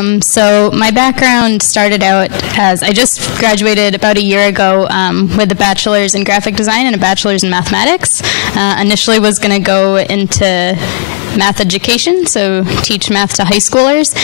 Um, so my background started out as I just graduated about a year ago um, with a bachelor's in graphic design and a bachelor's in mathematics. Uh, initially was going to go into math education, so teach math to high schoolers.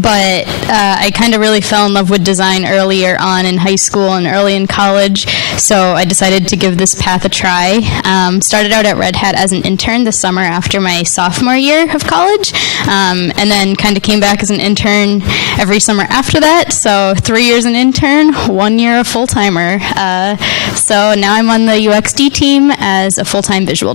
But uh, I kind of really fell in love with design earlier on in high school and early in college, so I decided to give this path a try. Um, started out at Red Hat as an intern the summer after my sophomore year of college, um, and then kind of came back as an intern every summer after that. So three years an intern, one year a full timer. Uh, so now I'm on the UXD team as a full time visual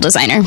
designer.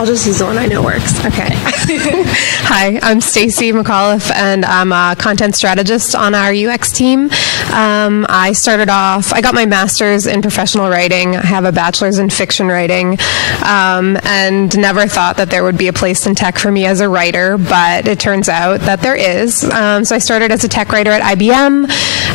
I'll just use the one I know works. Okay. Hi, I'm Stacy McAuliffe, and I'm a content strategist on our UX team. Um, I started off, I got my master's in professional writing. I have a bachelor's in fiction writing, um, and never thought that there would be a place in tech for me as a writer, but it turns out that there is. Um, so I started as a tech writer at IBM,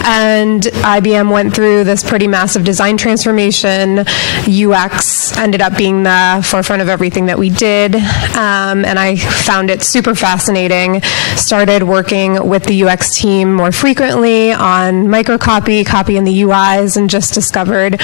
and IBM went through this pretty massive design transformation. UX ended up being the forefront of everything that we did, um, and I found it super fascinating. Started working with the UX team more frequently on microcopy, copy in the UIs, and just discovered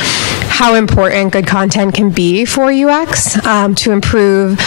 how important good content can be for UX um, to improve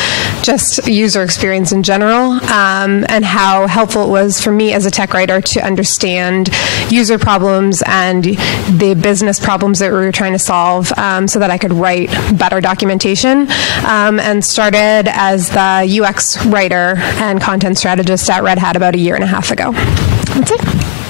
just user experience in general, um, and how helpful it was for me as a tech writer to understand user problems and the business problems that we were trying to solve um, so that I could write better documentation um, and started as the UX writer and content strategist at Red Hat about a year and a half ago. That's it.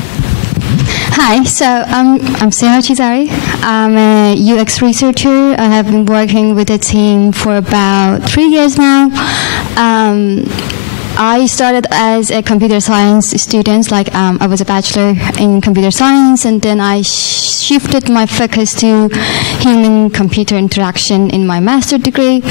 Hi, so I'm, I'm Sara Chizari. I'm a UX researcher. I have been working with the team for about three years now. Um, I started as a computer science student, like um, I was a bachelor in computer science, and then I shifted my focus to human computer interaction in my master degree.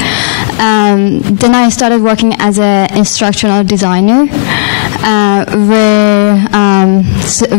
Um, then I started working as an instructional designer, uh, where um,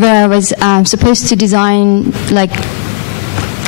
where I was um, supposed to design like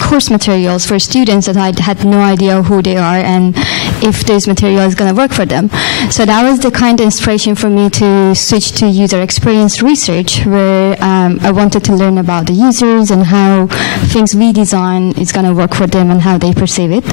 course materials for students that I had no idea who they are and if this material is going to work for them. So that was the kind of inspiration for me to switch to user experience research, where um, I wanted to learn about the users and how things we design is going to work for them and how they perceive it.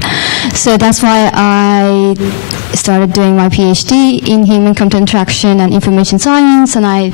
So that's why I started doing my PhD in human computer interaction and information science, and I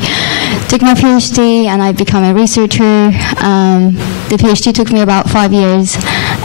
took my PhD and I became a researcher. Um, the PhD took me about five years years,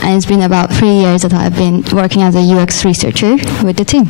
and it's been about three years that I've been working as a UX researcher with the team.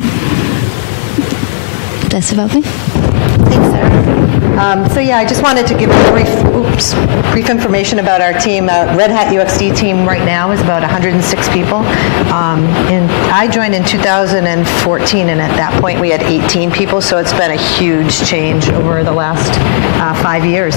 That's about me. Um, so yeah, I just wanted to give a brief, oops, brief information about our team. Uh, Red Hat UXD team right now is about 106 people. Um, and I joined in 2014, and at that point we had 18 people. So it's been a huge change over the last uh, five years.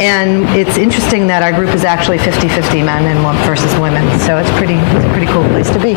And it's interesting that our group is actually 50-50 men and versus women. So it's pretty, it's a pretty cool place to be.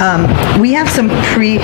Um, we have some pre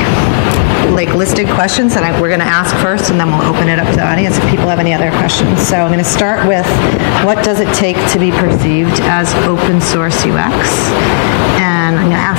like listed questions that I, we're going to ask first, and then we'll open it up to the audience if people have any other questions. So I'm going to start with what does it take to be perceived as open source UX? And I'm going to ask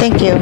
Thank you.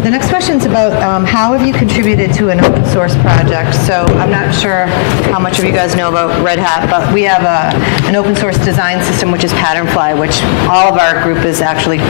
The next question is about um, how have you contributed to an open source project? So I'm not sure how much of you guys know about Red Hat, but we have a, an open source design system which is Patternfly, which all of our group is actually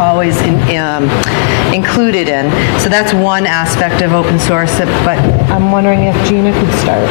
always in, um, included in. So that's one aspect of open source. But I'm wondering if Gina could start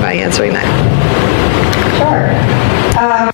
by answering that. Sure. Um,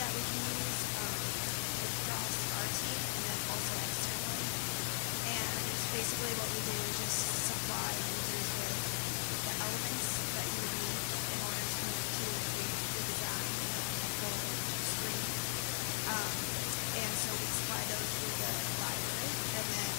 that we can use um, across our team and then also externally. And basically what we do is just supply users with the elements that you would need in order to, to create the design, the full screen. Um, and so we supply those through the library and then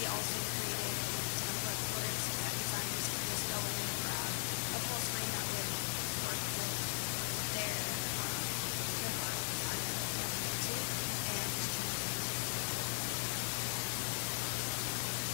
we also created a template for it so that designers can just go in and grab a full screen that would work with their um, their final design that they want to and just change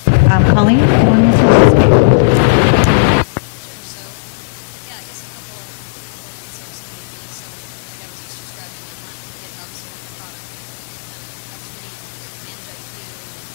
things. Um, Coleen, you say something? Sure. So, yeah, I guess a couple of open source maybe. So, like I was just describing on my GitHub, so the product, uh, Upstream, ManageIQ,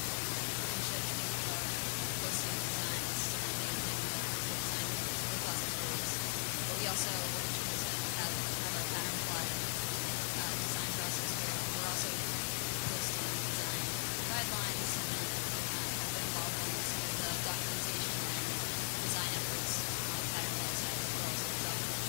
OpenShift, uh, posting designs, and managing the design repositories. But we also, what Jim said, have, have our Patternfly uh, design process where we're also posting design guidelines and uh, have been involved in some of the documentation and design efforts on the Patternfly side as well. So document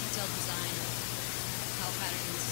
detailed design of how patterns,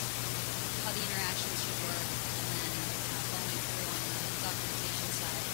how the interactions should work, and then uh, following through on the documentation side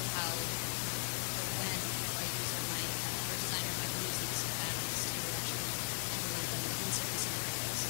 of how or when a user might uh, or designer might use these patterns to actually implement them in certain scenarios.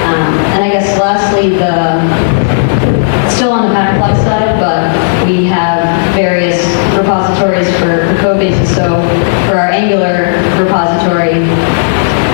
Um, and I guess lastly, the still on the Patternfly side, but we have various repositories for, for code. So for our Angular repository,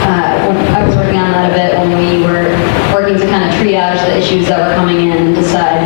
uh, I was working on that a bit when we were working to kind of triage the issues that were coming in and decide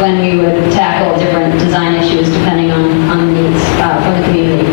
when we would tackle different design issues depending on, on the needs uh, from the community.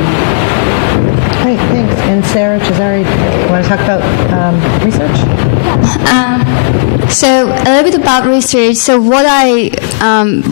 Great, thanks. And Sara Chizari, you want to talk about um, research? Um, so a little bit about research. So what I um,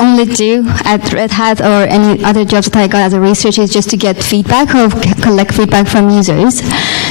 only do at Red Hat or any other jobs that I got as a researcher is just to get feedback or collect feedback from users.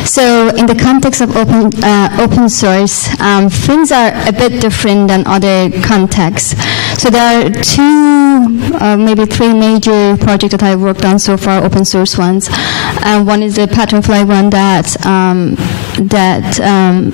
So in the context of open uh, open source, um, things are a bit different than other contexts. So there are two, uh, maybe three major projects that I've worked on so far, open source ones. Uh, one is the Patternfly one that um, that. Um,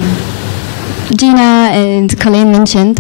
Gina and Coleen mentioned.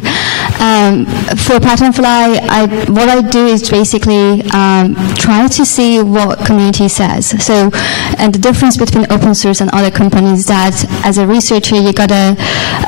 Um, for Patternfly, I, what I do is basically um, try to see what community says. So, and the difference between open source and other companies is that as a researcher, you gotta,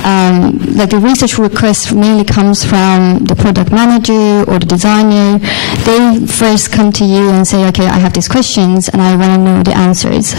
um, like the research request mainly comes from the product manager or the designer. They first come to you and say, okay, I have these questions and I want to know the answers.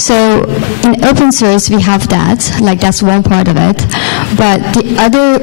So in open source, we have that, like that's one part of it. But the other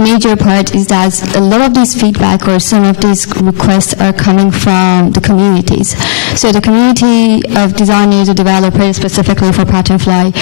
major part is that a lot of these feedback or some of these requests are coming from the communities. So the community of designers or developers, specifically for Patternfly,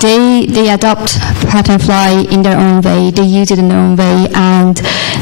they they adopt Patternfly in their own way. They use it in their own way, and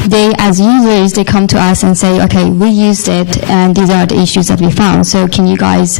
they, as users, they come to us and say, okay, we used it, and these are the issues that we found. So can you guys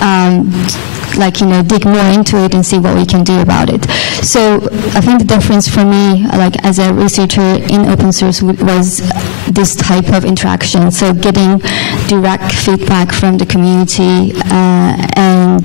um, like you know dig more into it and see what we can do about it. So I think the difference for me, like as a researcher in open source, was this type of interaction. So getting direct feedback from the community uh, and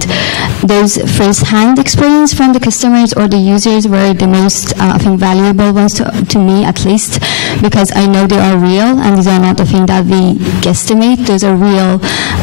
those first-hand experience from the customers or the users were the most, uh, I think, valuable ones to, to me at least, because I know they are real and these are not the thing that we guesstimate. Those are real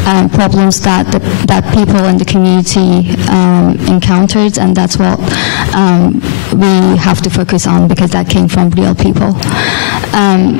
um, problems that the, that people in the community um, encountered, and that's what um, we have to focus on because that came from real people. Um,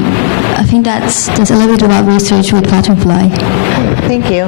I think that's that's a little bit about research with Patternfly. Thank you.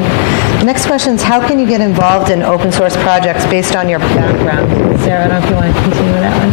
Next question is how can you get involved in open source projects based on your background? Sarah, I don't know if you want to continue with that one.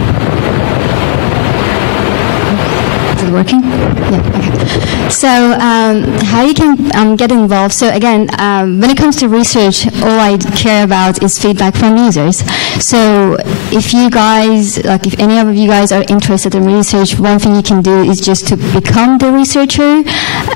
Is it working? Yeah. Okay. So um, how you can um, get involved? So again, um, when it comes to research, all I care about is feedback from users. So if you guys, like if any of you guys are interested in research, one thing you can do is just to become the researcher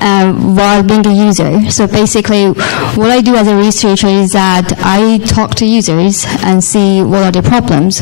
uh, while being a user. So basically, what I do as a researcher is that I talk to users and see what are their problems.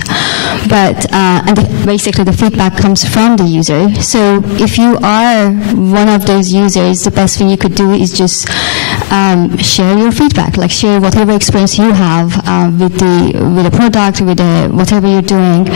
But uh, and the, basically, the feedback comes from the user. So if you are one of those users, the best thing you could do is just um, share your feedback, like share whatever experience you have uh, with the with the product, with the, whatever you're doing,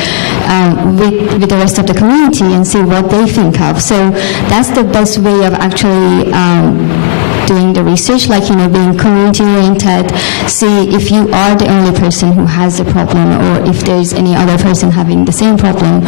um, with with the rest of the community, and see what they think of. So that's the best way of actually. Um, doing the research, like you know, being community oriented, see if you are the only person who has the problem, or if there's any other person having the same problem,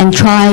and try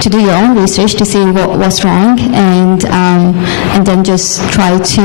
to do your own research to see what, what's wrong, and um, and then just try to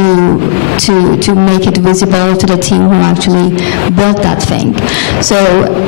to to make it visible to the team who actually built that thing. So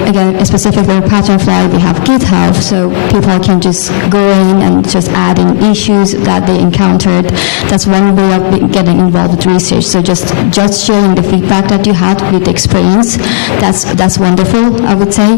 again, specifically with Patternfly, we have GitHub, so people can just go in and just add in issues that they encountered. That's one way of getting involved with research. So just just sharing the feedback that you had with the experience, that's that's wonderful. I would say.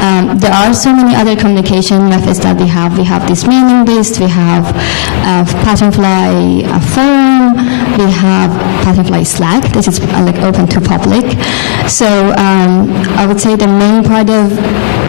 Um, there are so many other communication methods that we have. We have this mailing list. We have uh, Patternfly uh, forum. We have Patternfly Slack. This is uh, like open to public. So um, I would say the main part of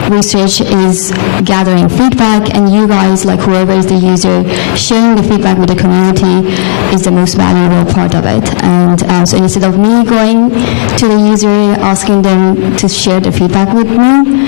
research is gathering feedback, and you guys, like whoever is the user, sharing the feedback with the community is the most valuable part of it. And uh, so instead of me going to the user asking them to share the feedback with me,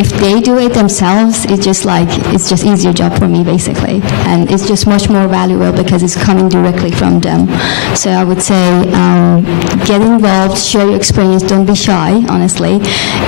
if they do it themselves, it's just like it's just easier job for me basically, and it's just much more valuable because it's coming directly from them. So I would say um, get involved, share your experience, don't be shy. Honestly,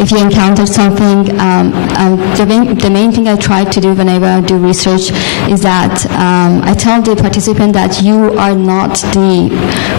if you encounter something, um, um, the, main, the main thing I try to do whenever I do research is that um, I tell the participant that you are not the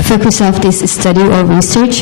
focus of this study or research.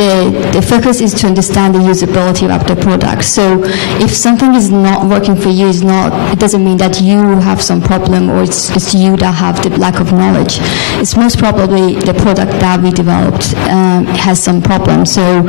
The, the focus is to understand the usability of the product. So if something is not working for you, it's not, it doesn't mean that you have some problem or it's, it's you that have the lack of knowledge. It's most probably the product that we developed um, has some problem. So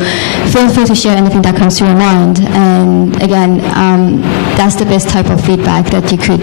feel free to share anything that comes to your mind. And again, um, that's the best type of feedback that you could,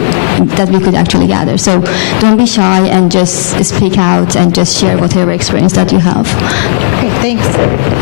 that we could actually gather. So don't be shy and just speak out and just share whatever experience that you have. Okay, thanks.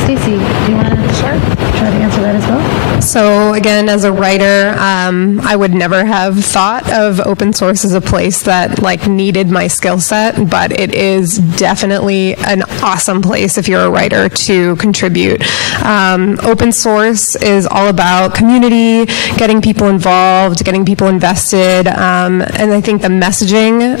Stacy, do you want to sure. try to answer that as well? So again, as a writer, um, I would never have thought of open source as a place that like needed my skill set, but it is definitely an awesome place if you're a writer to contribute. Um, open source is all about community, getting people involved, getting people invested, um, and I think the messaging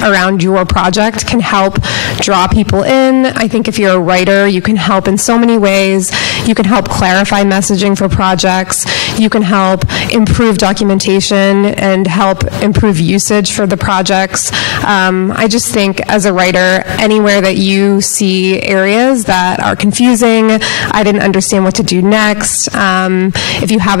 around your project can help draw people in. I think if you're a writer, you can help in so many ways. You can help clarify messaging for projects. You can help improve documentation and help improve usage for the projects. Um, I just think as a writer, anywhere that you see areas that are confusing, I didn't understand what to do next. Um, if you have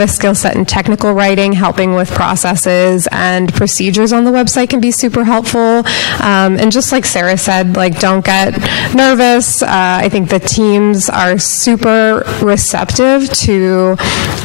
a skill set in technical writing, helping with processes and procedures on the website can be super helpful. Um, and just like Sarah said, like don't get nervous. Uh, I think the teams are super receptive to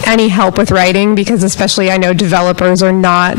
any help with writing because especially I know developers are not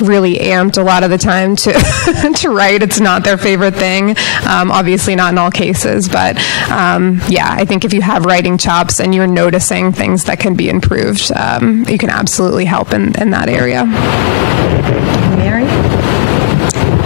really amped a lot of the time to to write. It's not their favorite thing. Um, obviously, not in all cases, but um, yeah, I think if you have writing chops and you're noticing things that can be improved, um, you can absolutely help in, in that area.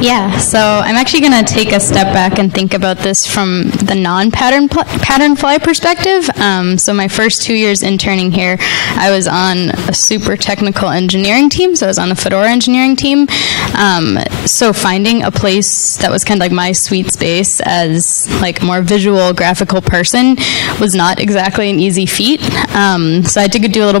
Yeah, so I'm actually going to take a step back and think about this from the non-pattern pl- pattern fly perspective. Um, so my first two years interning here, I was on a super technical engineering team. So I was on the Fedora engineering team. Um, so finding a place that was kind of like my sweet space as like a more visual graphical person was not exactly an easy feat. Um, so I had to do a little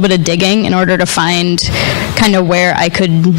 bit of digging in order to find kind of where I could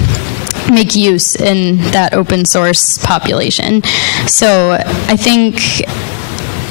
make use in that open source population. So I think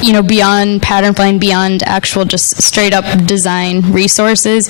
you know, beyond pattern flying, beyond actual just straight up design resources,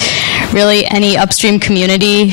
really any upstream community,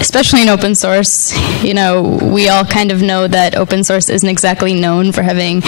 especially in open source, you know, we all kind of know that open source isn't exactly known for having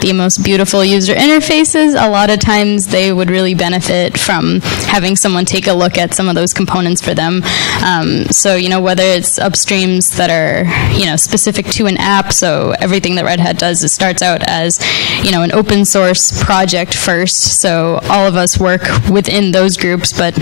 the most beautiful user interfaces. A lot of times they would really benefit from having someone take a look at some of those components for them. Um, so, you know, whether it's upstreams that are, you know, specific to an app, so everything that Red Hat does, it starts out as, you know, an open source project first. So all of us work within those groups, but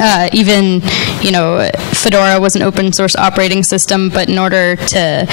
uh, even you know Fedora was an open source operating system, but in order to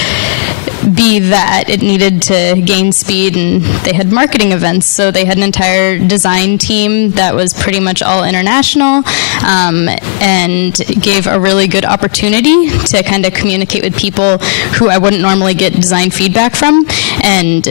be that, it needed to gain speed, and they had marketing events. So they had an entire design team that was pretty much all international, um, and gave a really good opportunity to kind of communicate with people who I wouldn't normally get design feedback from, and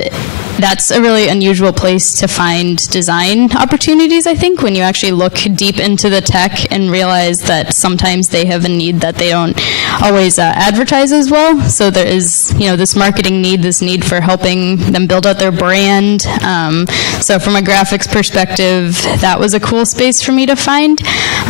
that's a really unusual place to find design opportunities, I think, when you actually look deep into the tech and realize that sometimes they have a need that they don't always uh, advertise as well. So there is, you know, this marketing need, this need for helping them build out their brand. Um, so from a graphics perspective, that was a cool space for me to find.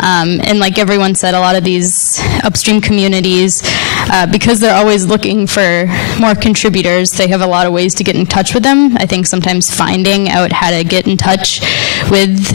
Um, and like everyone said, a lot of these upstream communities, uh, because they're always looking for more contributors, they have a lot of ways to get in touch with them. I think sometimes finding out how to get in touch with,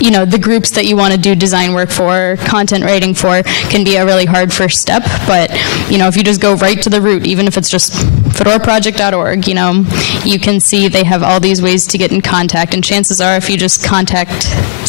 you know, the groups that you want to do design work for, content writing for, can be a really hard first step. But, you know, if you just go right to the root, even if it's just fedoraproject.org, you know, you can see they have all these ways to get in contact. And chances are, if you just contact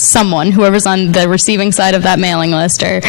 someone, whoever's on the receiving side of that mailing list, or,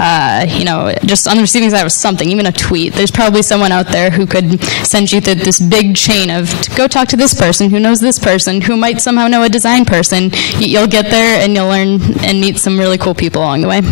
uh, you know, just on the receiving side of something, even a tweet, there's probably someone out there who could send you this big chain of go talk to this person who knows this person who might somehow know a design person. You'll get there and you'll learn and meet some really cool people along the way.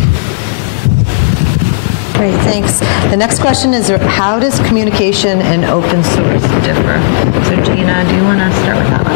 Great, thanks. The next question is how does communication and open source differ? So Gina, do you want to start with that one?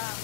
Um,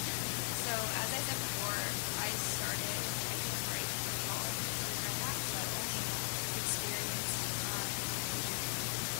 so as I said before, I started, I didn't write for college through Red Hat, so I only have experience on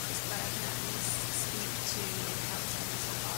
course, but I can at least speak to how it's been so far.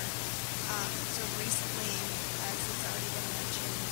Um, so recently, as it's already been mentioned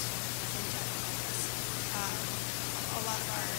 in general, I guess, um, a lot of our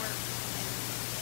work and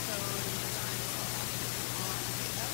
code and design is all happening on GitHub.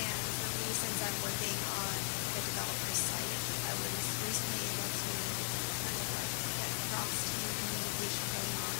And for me, since I'm working on the developer site, I was recently able to kind of like get cross team communication going on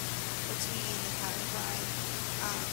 between the Patternfly um,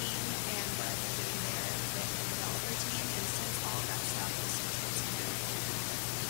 team and what I've been doing there with the developer team. And since all of that stuff is so transparent and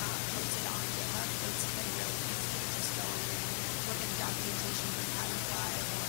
uh, posted on GitHub, it's been really easy to just go in and look at the documentation from Patternfly or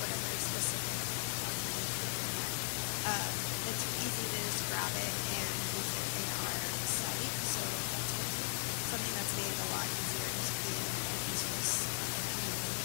whatever specific documentation is in there. Um, it's easy to just grab it and use it in our site. So that's been something that's made it a lot easier just being an open source community.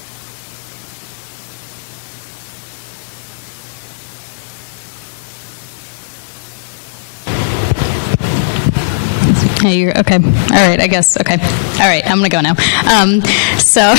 Hey, you're okay. All right, I guess. Okay. All right, I'm gonna go now. Um, so,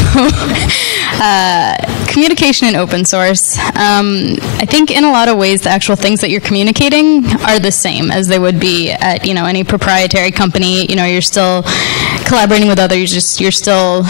uh, communication in open source. Um, I think in a lot of ways, the actual things that you're communicating are the same as they would be at you know any proprietary company. You know, you're still collaborating with others. You're just you're still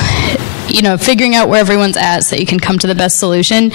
you know, figuring out where everyone's at so that you can come to the best solution.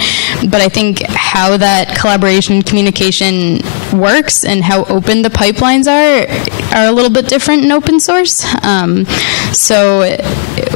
But I think how that collaboration, communication works and how open the pipelines are are a little bit different in open source. Um, so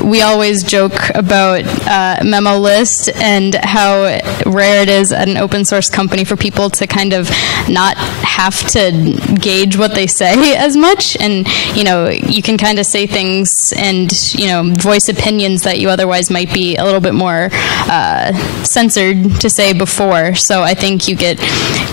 we always joke about uh, memo list and how rare it is at an open source company for people to kind of not have to gauge what they say as much and you know you can kind of say things and you know voice opinions that you otherwise might be a little bit more uh, censored to say before. So i think you get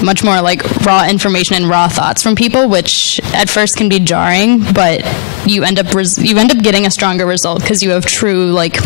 much more like raw information and raw thoughts from people which at first can be jarring but you end up res- you end up getting a stronger result because you have true like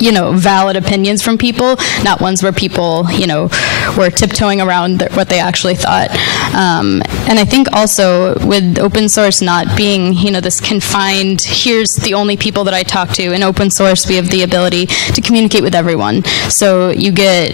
you know valid opinions from people not ones where people you know were tiptoeing around th- what they actually thought um, and i think also with open source not being you know this confined here's the only people that i talk to in open source we have the ability to communicate with everyone so you get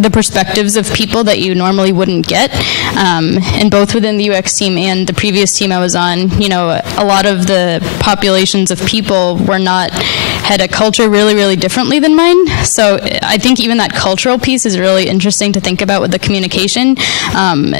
the perspectives of people that you normally wouldn't get. Um, and both within the UX team and the previous team I was on, you know, a lot of the populations of people were not had a culture really, really differently than mine. So I think even that cultural piece is really interesting to think about with the communication. Um,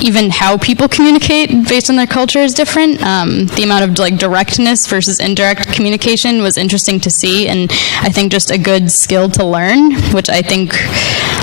even how people communicate based on their culture is different. Um, the amount of like directness versus indirect communication was interesting to see, and I think just a good skill to learn, which I think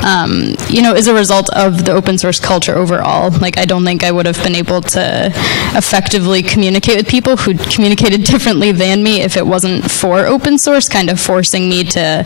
um, you know, is a result of the open source culture overall. Like, I don't think I would have been able to effectively communicate with people who communicated differently than me if it wasn't for open source, kind of forcing me to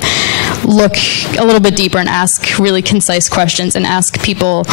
look a little bit deeper and ask really concise questions and ask people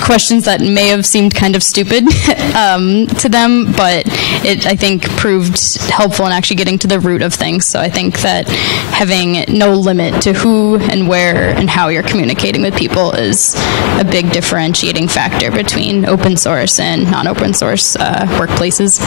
questions that may have seemed kind of stupid um, to them, but it I think proved helpful in actually getting to the root of things. So I think that having no limit to who and where and how you're communicating with people is a big differentiating factor between open source and non-open source uh, workplaces.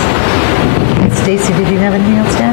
Stacy, did you have anything else to?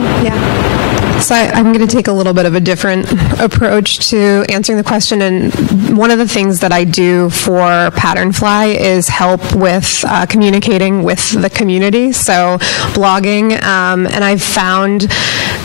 So I, I'm going to take a little bit of a different approach to answering the question. And one of the things that I do for Patternfly is help with uh, communicating with the community. So blogging, um, and I've found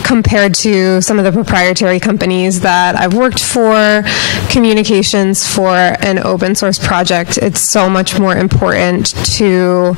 compared to some of the proprietary companies that I've worked for, communications for an open source project, it's so much more important to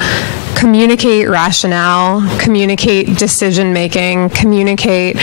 communicate rationale, communicate decision making, communicate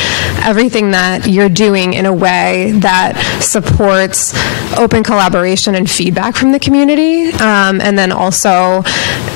everything that you're doing in a way that supports open collaboration and feedback from the community. Um, and then also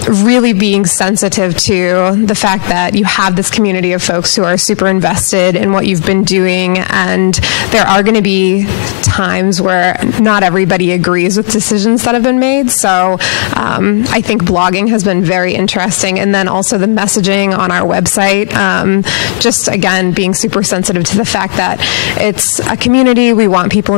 really being sensitive to the fact that you have this community of folks who are super invested in what you've been doing. And there are going to be times where not everybody agrees with decisions that have been made. So um, I think blogging has been very interesting. And then also the messaging on our website, um, just again, being super sensitive to the fact that it's a community. We want people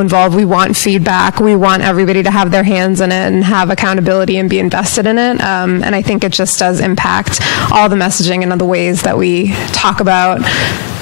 involved. We want feedback. We want everybody to have their hands in it and have accountability and be invested in it. Um, and I think it just does impact all the messaging and other ways that we talk about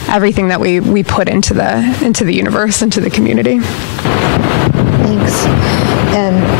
everything that we, we put into the into the universe, into the community. Thanks.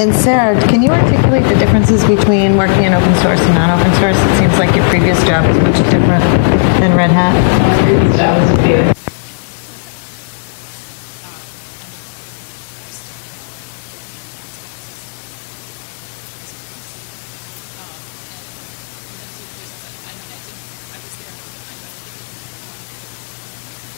And, Sarah, can you articulate the differences between working in open source and non-open source? It seems like your previous job was much different than Red Hat.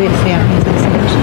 Yes, yeah. he's asking a question.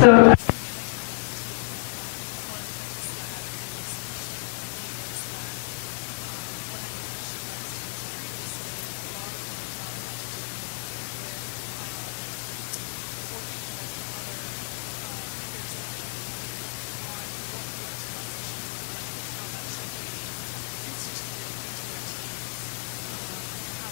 So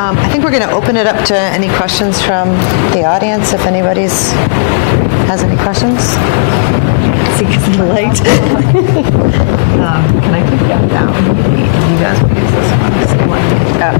Um, I think we're going to open it up to any questions from the audience, if anybody's has any questions. See, because of the light. Um, Can I put that down? You guys will use this one. so you want to- oh.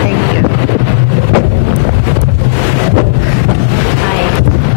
Thank you. I,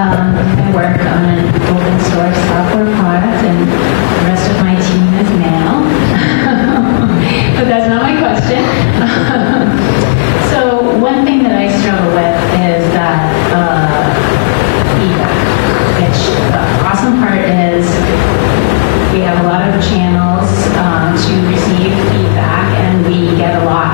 um, I work on an open source software product, and the rest of my team is male. but that's not my question.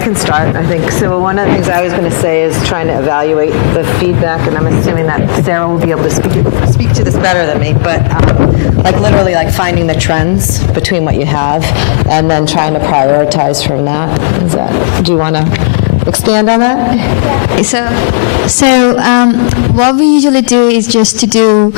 Can start, I think. So one of the things I was going to say is trying to evaluate the feedback, and I'm assuming that Sarah will be able to speak, speak to this better than me, but um, like literally like finding the trends between what you have and then trying to prioritize from that. Is that, do you want to expand on that? So, so um, what we usually do is just to do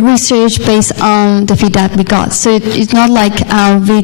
research based on the feedback we got. So it, it's not like uh, we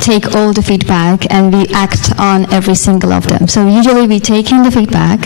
take all the feedback and we act on every single of them. So usually we take in the feedback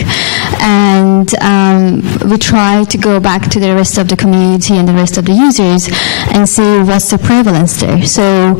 and um, we try to go back to the rest of the community and the rest of the users and see what's the prevalence there. So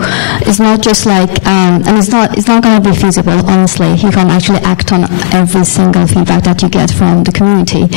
it's not just like, um, and it's not it's not going to be feasible. Honestly, you can't actually act on every single feedback that you get from the community.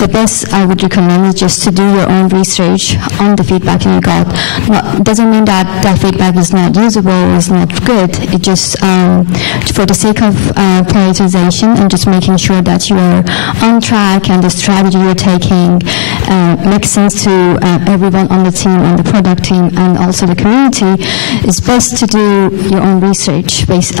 The best I would recommend is just to do your own research on the feedback you got. Not, doesn't mean that that feedback is not usable, or is not good. It just um, for the sake of uh, prioritization and just making sure that you are on track and the strategy you're taking uh, makes sense to uh, everyone on the team, on the product team, and also the community. It's best to do your own research based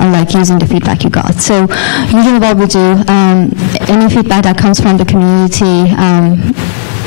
on like using the feedback you got. So usually what we do, um, any feedback that comes from the community. Um,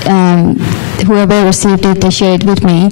um, whoever received it, they share it with me,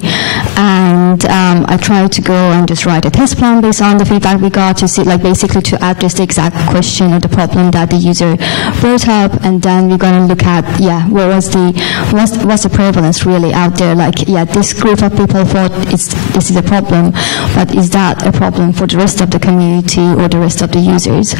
and um, I try to go and just write a test plan based on the feedback we got to see, like basically to address the exact question or the problem that the user brought up, and then we're going to look at, yeah, what was the what's, what's the prevalence really out there? Like, yeah, this group of people thought it's this is a problem, but is that a problem for the rest of the community or the rest of the users?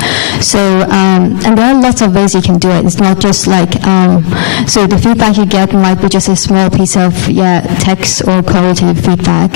So, um, and there are lots of ways you can do it. It's not just like um, so the feedback you get might be just a small piece of yeah text or qualitative feedback,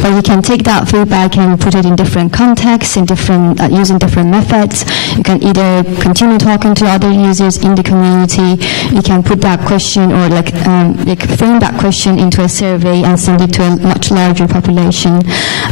but you can take that feedback and put it in different contexts, in different uh, using different methods. You can either continue talking to other users in the community. You can put that question or like um, like frame that question into a survey and send it to a much larger population.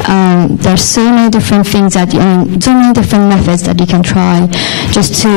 Um, there's so many different things that you, so many different methods that you can try just to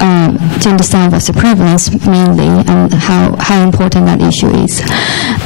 um, to understand what's the prevalence mainly and how how how important that issue is.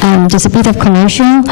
Um, just a bit of commercial.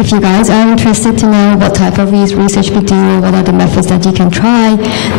If you guys are interested to know what type of research we do, what are the methods that you can try,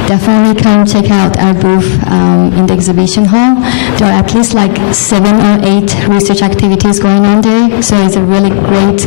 definitely come check out our booth um, in the exhibition hall. There are at least like seven or eight research activities going on there, so it's a really great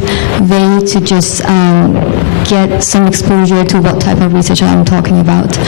way to just um, get some exposure to what type of research I'm talking about.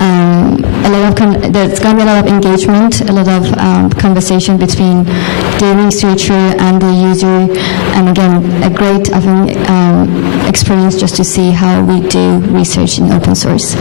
Um, a lot of there's going to be a lot of engagement, a lot of um, conversation between the researcher and the user, and again, a great I think um, experience just to see how we do research in open source.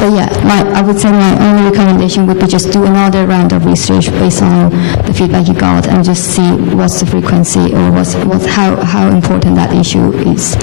But yeah, my, I would say my only recommendation would be just do another round of research based on the feedback you got and just see what's the frequency or what's, what, how, how important that issue is.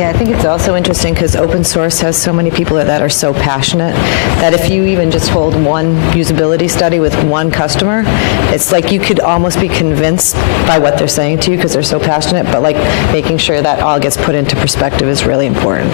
Yeah, I think it's also interesting because open source has so many people that are so passionate that if you even just hold one usability study with one customer, it's like you could almost be convinced by what they're saying to you because they're so passionate, but like making sure that all gets put into perspective is really important.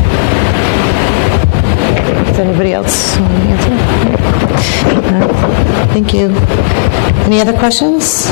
Does anybody else want to answer? Thank you. Any other questions?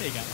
Hey guys.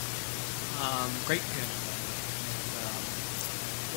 Um, great panel. And, um,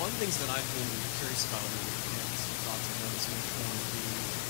one of the things that I've been curious about and, and some thoughts I've noticed in the community,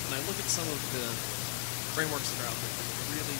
when I look at some of the frameworks that are out there that really,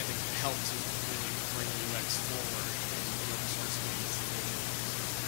I think, help to really bring UX forward in the open source space, and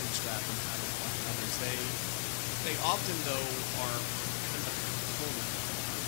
reach that and kind of like others, they, they often, though, are kind of component.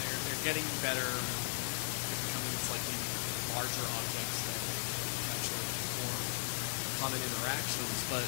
They're, they're getting better, becoming slightly larger objects that capture more common interactions, but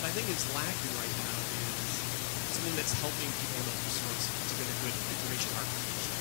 what I think is lacking right now is something that's helping people in open source to get a good information architecture.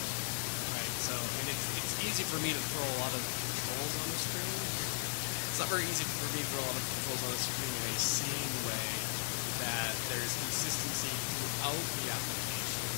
Right? So, mean, it's, it's easy for me to throw a lot of controls on the screen. It's not very easy for me to throw a lot of controls on the screen in a sane way that there's consistency throughout the application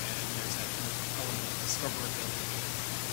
and there's that kind of element of discoverability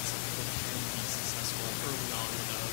so can be successful early on a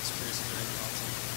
just curious if any thoughts on that.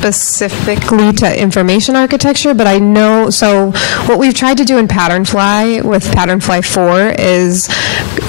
specifically to information architecture, but I know, so what we've tried to do in PatternFly with PatternFly 4 is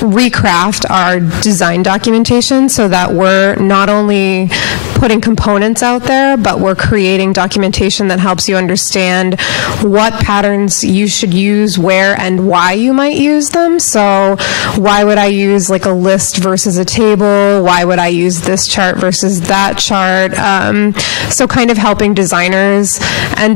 recraft our design documentation so that we're not only putting components out there, but we're creating documentation that helps you understand what patterns you should use, where, and why you might use them. So, why would I use like a list versus a table? Why would I use this chart versus that chart? Um, so, kind of helping designers and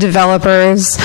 developers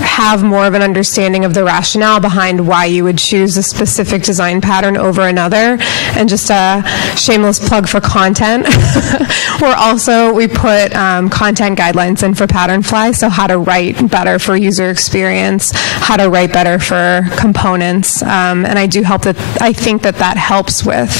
have more of an understanding of the rationale behind why you would choose a specific design pattern over another. And just a shameless plug for content. We're also, we put um, content guidelines in for PatternFly, so how to write better for user experience, how to write better for components. Um, and I do help that, I think that that helps with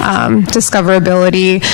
um, discoverability,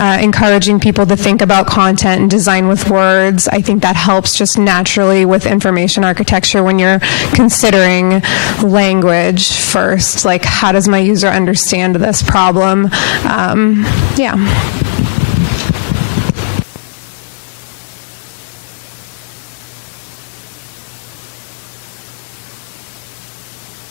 uh, encouraging people to think about content and design with words. I think that helps just naturally with information architecture when you're considering language first. Like, how does my user understand this problem? Um, yeah.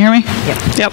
You hear me? Yep. Yep.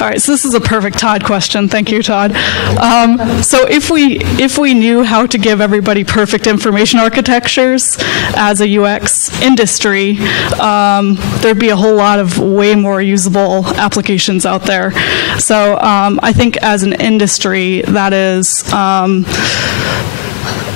All right. So this is a perfect Todd question. Thank you, Todd. Um, so if we if we knew how to give everybody perfect information architectures as a UX industry, um, there'd be a whole lot of way more usable applications out there. So um, I think as an industry, that is.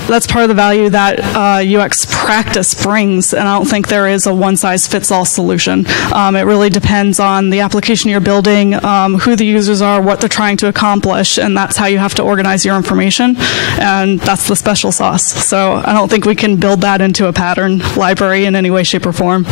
That's part of the value that uh, UX practice brings, and I don't think there is a one size fits all solution. Um, it really depends on the application you're building, um, who the users are, what they're trying to accomplish, and that's how you have to organize your information, and that's the special sauce. So I don't think we can build that into a pattern library in any way, shape, or form.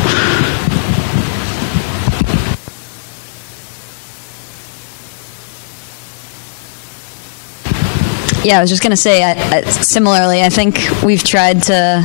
Yeah, I was just going to say, I, I, similarly, I think we've tried to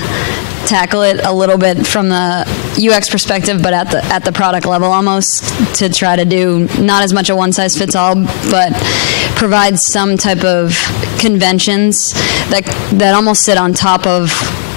tackle it a little bit from the UX perspective, but at the at the product level, almost to try to do not as much a one size fits all, but provide some type of conventions that that almost sit on top of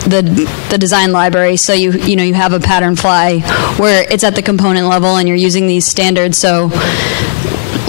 the the design library. So you you know you have a PatternFly where it's at the component level and you're using these standards. So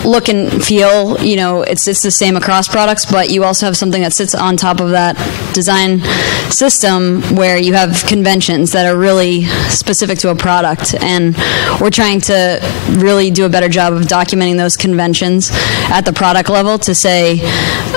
look and feel, you know, it's it's the same across products, but you also have something that sits on top of that design system where you have conventions that are really specific to a product, and we're trying to really do a better job of documenting those conventions at the product level to say,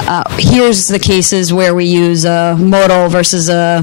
uh, here's the cases where we use a modal versus a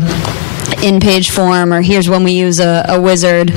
in page form, or here's when we use a, a wizard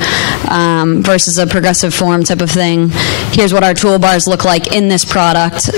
um, versus a progressive form type of thing. Here's what our toolbars look like in this product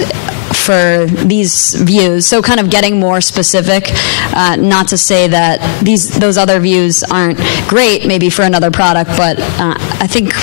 for these views. So kind of getting more specific, uh, not to say that these those other views aren't great, maybe for another product, but uh, I think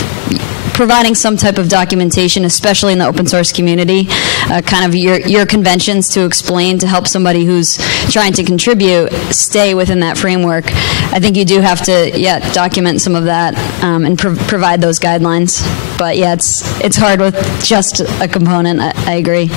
providing some type of documentation, especially in the open source community, uh, kind of your, your conventions to explain to help somebody who's trying to contribute stay within that framework. I think you do have to, yeah, document some of that um, and pro- provide those guidelines. But yeah, it's it's hard with just a component. I, I agree.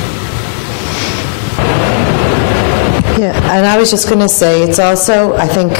Yeah, and I was just going to say, it's also, I think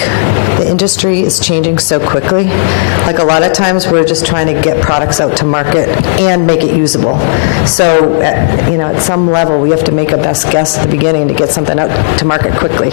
industry is changing so quickly. Like a lot of times, we're just trying to get products out to market and make it usable. So, at, you know, at some level, we have to make a best guess at the beginning to get something out to market quickly.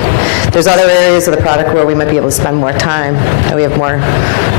There's other areas of the product where we might be able to spend more time and we have more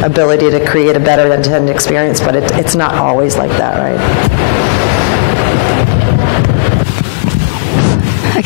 ability to create a better end-to-end experience, but it, it's not always like that, right?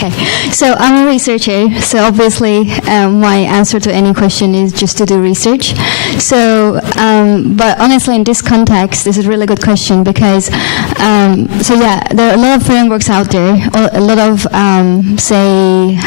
Okay, so I'm a researcher, so obviously um, my answer to any question is just to do research. So, um, but honestly, in this context, this is a really good question because, um, so yeah, there are a lot of frameworks out there, a lot of, um, say,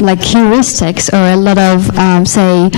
like heuristics or a lot of um, say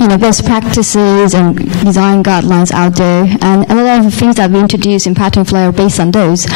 you know best practices and design guidelines out there. And a lot of things that we introduce in pattern are based on those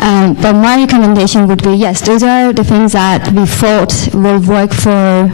um, but my recommendation would be yes those are the things that we thought will work for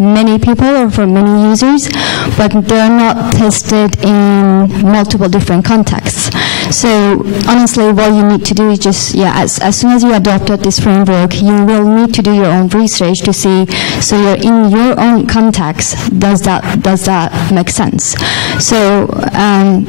many people or for many users but they're not tested in multiple different contexts so honestly what you need to do is just yeah as, as soon as you adopted this framework you will need to do your own research to see so you're in your own context. Does that does that make sense? So um,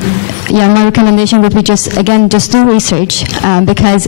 yeah, my recommendation would be just again just do research um, because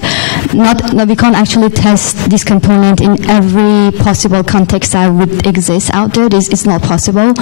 not, we can't actually test this component in every possible context that would exist out there. This is not possible,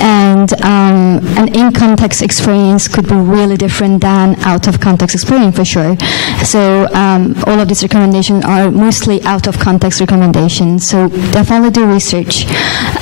and um, an in context experience could be really different than out of context experience for sure. So um, all of these recommendations are mostly out of context recommendations. So definitely do research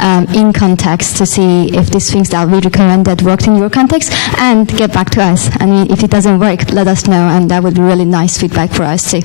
um, in context to see if these things that we recommended worked in your context and get back to us. And if it doesn't work, let us know, and that would be really nice feedback for us too.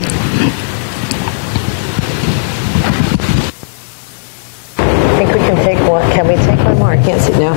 I think we can take one. Can we take one more? I can't see now.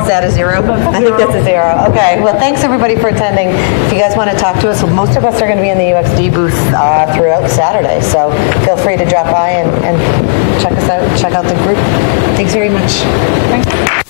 Is that a zero? I think that's a zero. Okay. Well, thanks everybody for attending. If you guys want to talk to us, most of us are going to be in the UXD booth uh, throughout Saturday, so feel free to drop by and, and check us out. Check out the group. Thanks very much.